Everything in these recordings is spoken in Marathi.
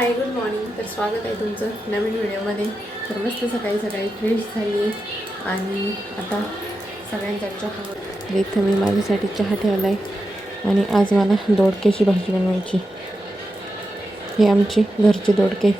हाय गुड मॉर्निंग तर स्वागत आहे तुमचं नवीन व्हिडिओमध्ये. तर मस्त सकाळी सकाळी फ्रेश झाली आणि आता सगळ्यांचा चहा. तर इथं मी माझ्यासाठी चहा ठेवला आहे आणि आज मला दोडक्याची भाजी बनवायची. हे आमची घरचे दोडके.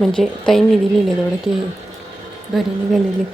म्हणजे ताईंनी दिलेले दोडके हे. घरी निघालेले.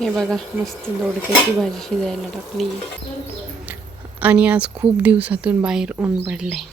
हे बघा मस्त दोडक्याची भाजी शिजायला टाकली. आणि आज खूप दिवसातून बाहेर ऊन पडलंय.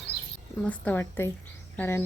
मस्त वाटतंय. कारण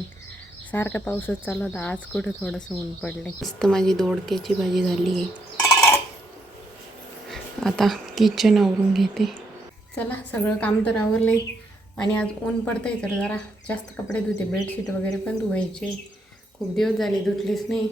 सारखा पाऊसच चालू होता आज कुठं थोडंसं ऊन पडलंय. मस्त माझी दोडक्याची भाजी झाली आहे. आता किचन आवरून घेते. चला सगळं काम तर आवरलंय. आणि आज ऊन पडतंय तर जरा जास्त कपडे धुते बेडशीट वगैरे पण धुवायचे. खूप दिवस झाले धुतलीच नाही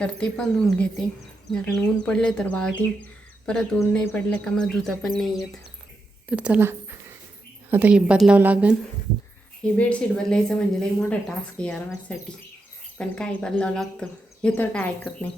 तर ते पण धुवून घेते. कारण ऊन पडले तर वाळती परत ऊन नाही पडलं का मग धुता पण नाही येत. तर चला आता हे बदलावं लागन. हे बेडशीट बदलायचं म्हणजे लई मोठा टास्क आहे यार माझ्यासाठी. पण काय बदलावं लागतं. हे तर काय ऐकत नाही.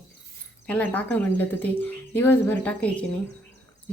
त्याला टाका म्हटलं तर ते दिवसभर टाकायचे नाही.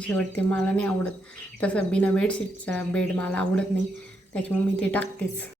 शेवट ते मला नाही आवडत. तसं बिना बेडशीटचा बेड मला आवडत नाही. त्याच्यामुळे मी ते टाकतेच.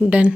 डन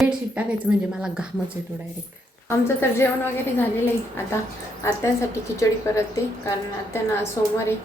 बेडशीट टाकायचं म्हणजे मला घामच येतो डायरेक्ट आमचं तर जेवण वगैरे झालेलं आहे. आता आत्यासाठी खिचडी परतते कारण आत्यांना सोमवार आहे.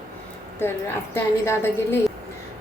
तर आत्या आणि दादा गेले.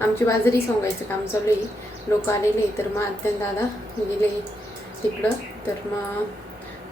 आमची बाजरी सोंगायचं काम चालू आहे. लोक आलेले तर मग आत्या दादा गेले तिकडं. तर मग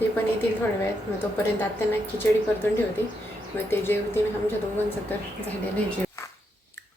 ते पण येतील थोड्या वेळात. मग तोपर्यंत आत्यांना खिचडी परतून ठेवते. मग ते जेवतील आमच्या दोघांचं तर झालेलं आहे जेवण.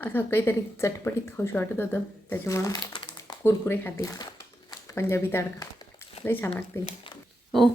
असं काहीतरी चटपटीत खाऊशी वाटत होतं. त्याच्यामुळं कुरकुरे खाते. पंजाबी तडका. लई छान लागते. ओ.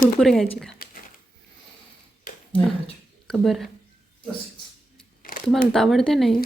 कुरकुरे खायचे का? का बरं? तुम्हाला तर आवडते नाही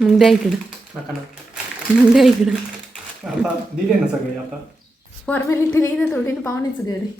मग द्या इकडं. नका ना मग द्या इकडं. ना सगळे आता. फॉर्मॅलिटी नाही तर थोडी ना पाहुणेच घरी.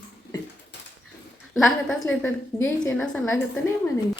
लागत असले तर घ्यायचे नसन लागत तर नाही म्हणे.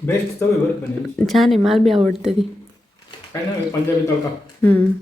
बेस्ट चव आहे बरं पण छान आहे मला बी आवडतं ती. काय ना पंजाबी तडका हम्म.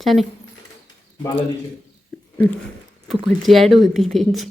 छान आहे. बालाजीचे. फुकटची ॲड होती त्यांची.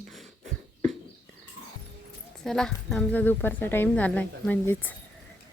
चला आमचा दुपारचा टाईम झाला आहे म्हणजेच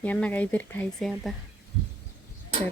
यांना काहीतरी खायचं आहे आता. तर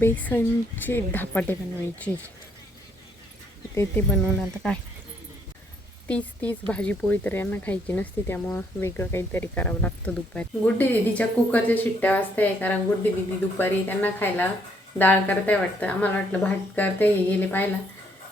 बेसनचे धपाटे बनवायचे. ते ते बनवून आता काय? तीच तीच भाजी पोळी तर यांना खायची नसते त्यामुळं वेगळं काहीतरी करावं लागतं दुपारी. गुड्डी दिदीच्या कुकरच्या शिट्ट्या वाजताय कारण गुड्डी दिदी दुपारी त्यांना खायला डाळ करताय वाटतं. आम्हाला वाटलं भात करताय हे गेले पाहिला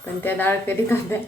पण त्या डाळ करीत होत्या.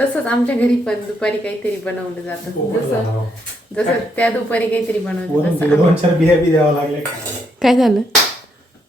तसंच आमच्या घरी पण दुपारी काहीतरी बनवलं जातं. जसं जसं त्या दुपारी काहीतरी बनवलं लागले काय झालं?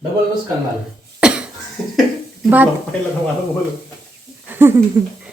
डबल नुकसान झालं भात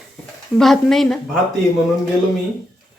भात नाही ना? भात ये म्हणून गेलो मी.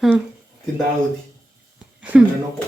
हां. ती डाळ होती. म्हणलं नको.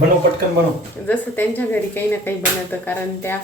बनव पटकन बनव. जसं त्यांच्या घरी काही ना काही बनवतं कारण त्या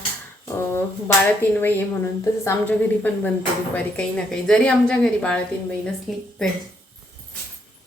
अं, बाळातीन बाई आहे म्हणून तसंच आमच्या घरी पण बनतं दुपारी काही ना काही. जरी आमच्या घरी बाळातीन बाई नसली तरी.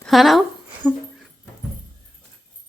हा ना? हो?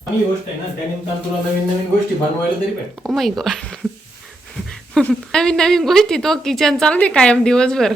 चांगली गोष्ट आहे ना त्यानिमित्तानं तुला नवीन नवीन गोष्टी बनवायला तरी भेट ओ माय गॉड नवीन नवीन गोष्टी तो किचन चालते कायम दिवसभर.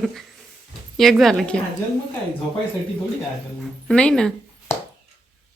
एक झालं की. हा जन्म काय? झोपायसाठी थोडी काय जन्म नाही ना.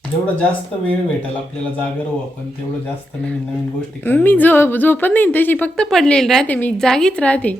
जेवढं जास्त वेळ भेटेल आपल्याला जागर राहू आपण तेवढं जास्त नवीन नवीन गोष्टी करू. मी झो झोपत नाही तशी फक्त पडलेली राहते मी जागीच राहते.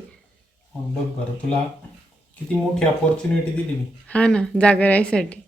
मग बघ बरं तुला किती मोठी अपॉर्च्युनिटी दिली मी. हा ना जागा राहायसाठी.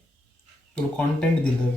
तुला कॉन्टेंट दिलं.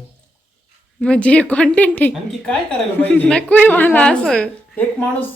म्हणजे हे कॉन्टेंट आणखी काय करायला पाहिजे? एक मला असं. एक माणूस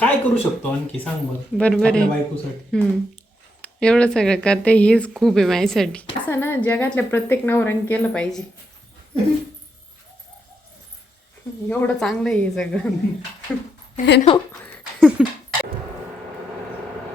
काय करू शकतो आणखी? सांग बरं. बरोबर आहे. बायकोसाठी. हम्म. एवढं सगळं करते हेच खूप आहे माझ्यासाठी. असं ना जगातल्या प्रत्येक नवऱ्याने केलं पाहिजे. एवढं चांगलं आहे हे सगळं. है ना?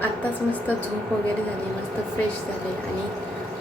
आत्ताच मस्त झोप वगैरे झाली मस्त फ्रेश झाले आणि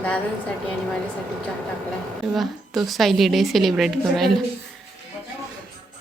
दादांसाठी आणि माझ्यासाठी चहा टाकला तेव्हा तो सायली डे सेलिब्रेट करायला.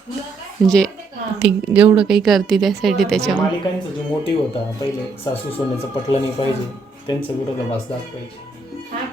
म्हणजे ती जेवढं काही करते त्यासाठी त्याच्या मालिकांचा जो मोटिव्ह होता पहिले सासू सोन्याचं पटलं नाही पाहिजे त्यांचा विरोधाभास दाखवायचे.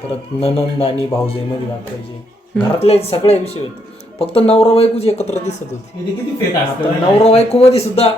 परत ननंद आणि भाऊजाईमध्ये दाखवायचे. घरातले सगळे विषय होते. फक्त नवरा बायकोची एकत्र दिसत होती. हे किती फेक आता नवरा बायको मध्ये सुद्धा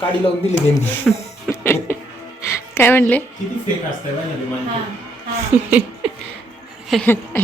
काडी लावून दिली त्यांनी. काय म्हणले? किती फेक असतं माहिती माणसं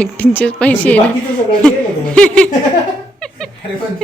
ऍक्टिंगचे पैसे आहे ना. बाकीचं सगळं real होतं म्हणजे. अरे पण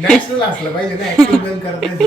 नॅचरल असलं पाहिजे ना ऍक्टिंग बंद करता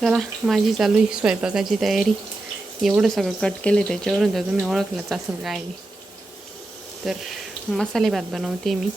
चला माझी चालू आहे स्वयंपाकाची तयारी. एवढं सगळं कट केलं त्याच्यावरून तर तुम्ही ओळखलंच असेल काय आहे. तर मसाले भात बनवते मी.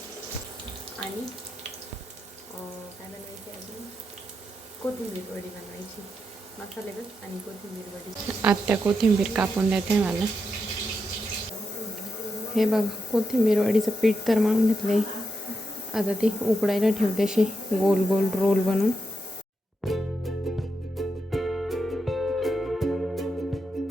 आणि अं, काय बनवायचे अजून? कोथिंबीर वडी बनवायची. मसाले भात आणि कोथिंबीर वडी. आत्या कोथिंबीर कापून देते मला. हे बघ कोथिंबीर वडीचं पीठ तर मळून घेतलं आहे आता ती उकडायला ठेवते अशी गोल गोल रोल बनवून.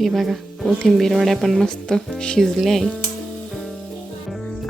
हे बघा कोथिंबीर वड्या पण मस्त शिजले आहे.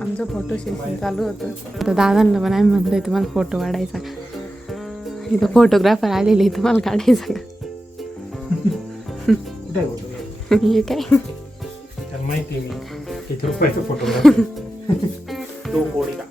आमचं फोटो सेशन चालू होतं. तर दादांना पण आम्ही म्हणतोय तुम्हाला फोटो काढायचा इथं फोटोग्राफर आलेले तुम्हाला काढायचा का? हे काय? त्याला माहिती मी. किती रुपयाचा फोटोग्राफी तो कोडी का?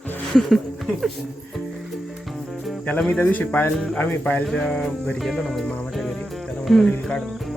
त्याला मी त्या दिवशी पायल आम्ही पायलच्या घरी गेलो ना माझ्या मामाच्या घरी. त्याला म्हणलं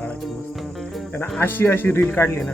त्यानं अशी अशी रील काढली ना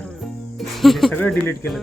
सगळं डिलीट केलं.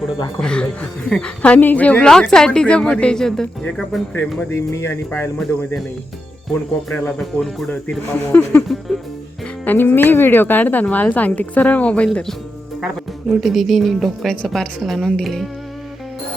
पुढं दाखवलं आणि जे ब्लॉग एका पण साठीचं फुटेज होतं. एका पण फ्रेममध्ये मी आणि पायलमध्ये मध्ये नाही. कोण कोपऱ्याला तर कोण कुठं तिरपा आणि मी व्हिडिओ काढताना मला सांगते सरळ मोबाईल धर. मोठी दिदीने ढोकळ्याचं पार्सल आणून दिले.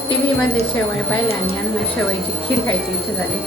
टी व्हीमध्ये शेवया पाहिल्या आणि यांना शेवयाची खीर खायची इच्छा झाली.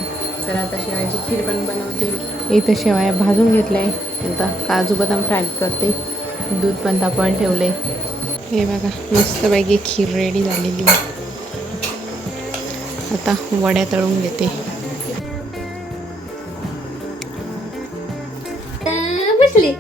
तर आता शेवयाची खीर पण बनवते. इथं शेवया भाजून घेतल्या. आहे आता काजू बदाम फ्राय करते. दूध पण तापवायला ठेवले हे बघा मस्तपैकी खीर रेडी झालेली. आता वड्या तळून घेते. इथं बसले.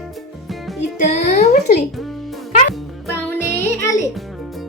इथं बसले. काय पाहुणे आले.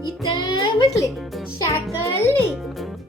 इथं बसले. शाकलने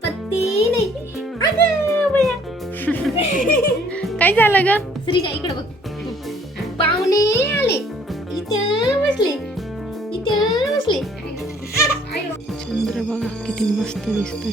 पत्ती नाही. काय झालं ग? श्रीजा इकडे बघ. पाहुणे आले. इथं बसले. इथं बसले. चंद्र बघा किती मस्त दिसतोय.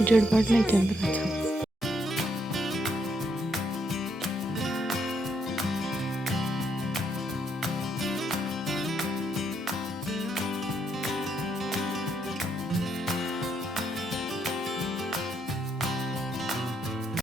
उजेड पडलाय चंद्र